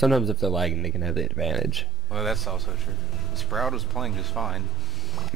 Sometimes if they're lagging, they can have the advantage. Well, that's also true. Sprout was playing just fine.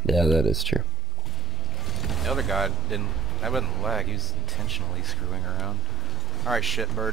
Yeah, that is true. The other guy didn't. That wasn't lag. He was intentionally screwing around. All right, shitbird.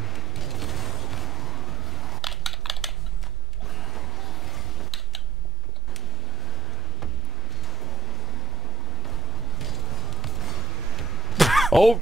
Oh!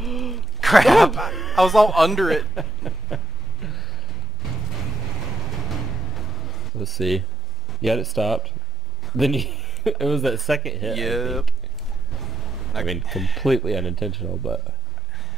Crap! I was all under it. Let's see. You had it stopped. Then you, it was that second hit. I, Yep. think. I mean, completely unintentional, but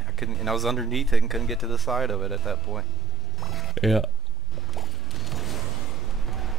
I couldn't, and I was underneath it and couldn't get to the side of it at that point. yeah.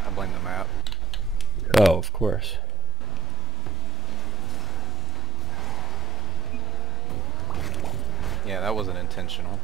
I blame the map. Oh, of course. Yeah, that wasn't intentional.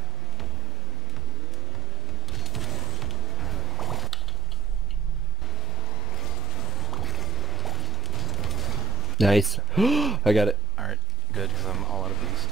Nice. I got it. All right, good, because I'm all out of boost.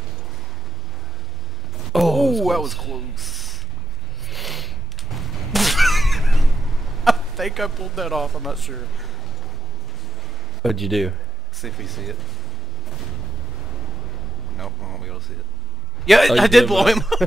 Oh, that was close. I think I pulled that off. I'm not sure. What'd you do? See if we see it. Nope, I won't be able to see it. Oh, yeah, Oh, I did blow him.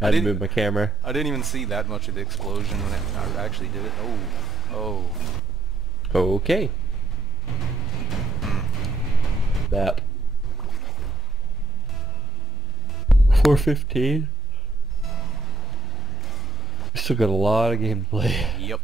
I to didn't- move my camera. I didn't even see that much of the explosion when it, I actually did it. Oh, oh. Okay. That. 415. Still got a lot of game to play. Yep.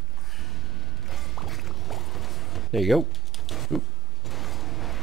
There you go. Oop.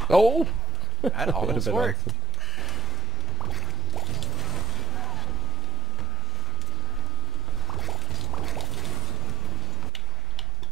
Oh! That almost worked. awesome.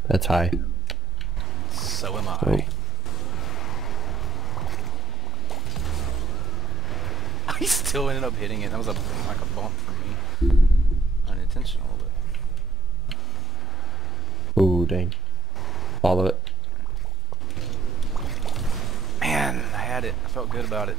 That's high. So am oh. I. Oh. Still ended up hitting it. That was a like a bump for me. Unintentional, but Ooh, dang. Follow it. man, I had it. I felt good about it.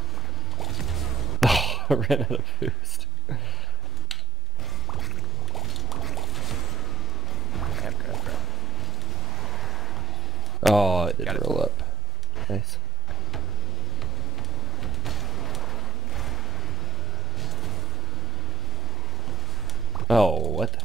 Oh, I ran out of boost. Oh, it did Got it. roll up. Nice. Oh, what?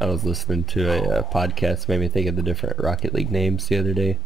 I was listening to a uh, podcast, made me think of the different Rocket League names the other day.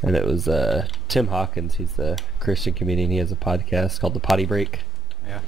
And it was uh, Tim Hawkins. He's the Christian comedian. He has a podcast called The Potty Break. Yeah.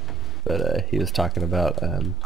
But uh, he was talking about um,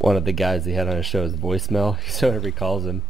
one of the guys he had on his show is voicemail. So whenever he calls him,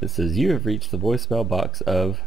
it says you have reached the voicemail box of,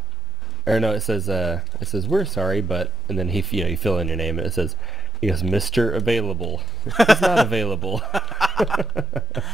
or no, it says uh, it says we're sorry, but and then he you know you fill in your name and it says he goes Mister Available. He's not available.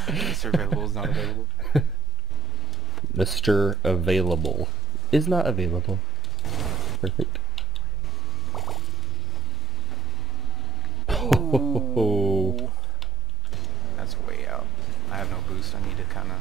Mr. Available is not available. Mister Available is not available. Perfect. Oh. That's way out. I have no boost. I need to kind of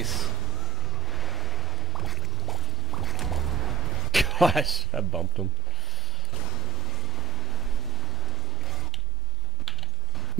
Nice. Gosh, I bumped him.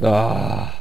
Ah.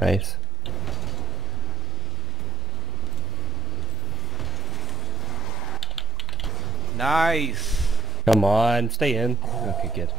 Nice. Nice. Come on, stay in. Okay, good.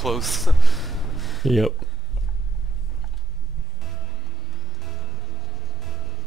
Close. Yep.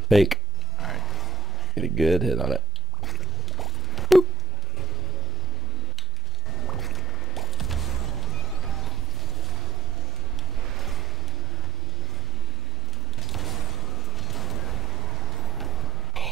Fake. Alright. Get a good hit on it.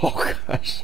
Oh gosh.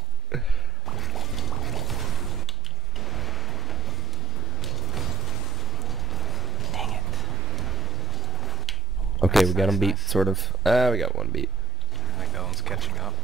Okay, nice, we got nice, him beat, nice. sort of. Ah, uh, we got one beat. I think that one's catching up.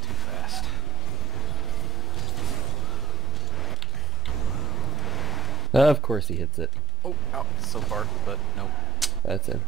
Too fast. Uh, of course he hits it. Oh, ow, so far, but nope. That's it.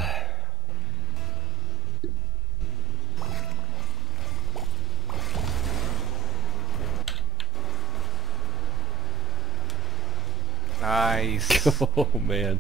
Nice. oh man.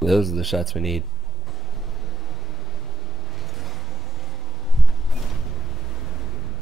Those are the shots we need.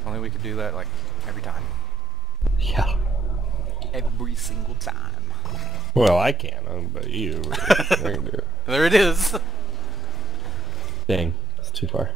if only we could do that like every time. Yeah. Every single time. Well, I can't, um, but you. I can do it. There it is. Dang, it's too far.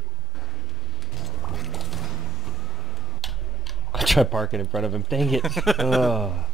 I tried parking in front of him. Dang it. oh.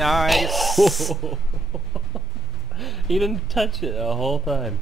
Nice. he didn't touch it the whole time.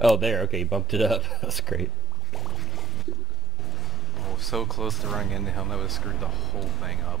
Oh, there. Okay, he bumped it up. That's great. oh, so close to running into him. That would have screwed the whole thing up.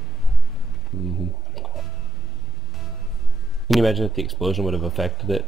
hmm Can you imagine if the explosion would have affected it?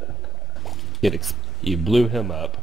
It ex you blew him up,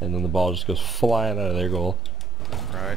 and then the ball just goes flying out of their goal. Right.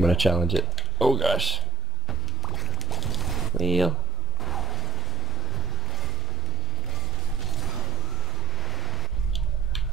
I'm gonna challenge it. Oh gosh. Well.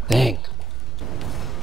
Dang.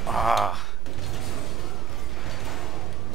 ah.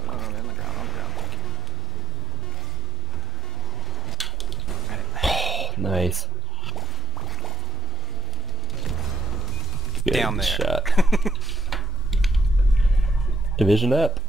Oh, on the ground, on the ground. Thank. Nice. Good Down there. shot. Division up.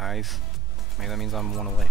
Nice. Maybe that means I'm one away.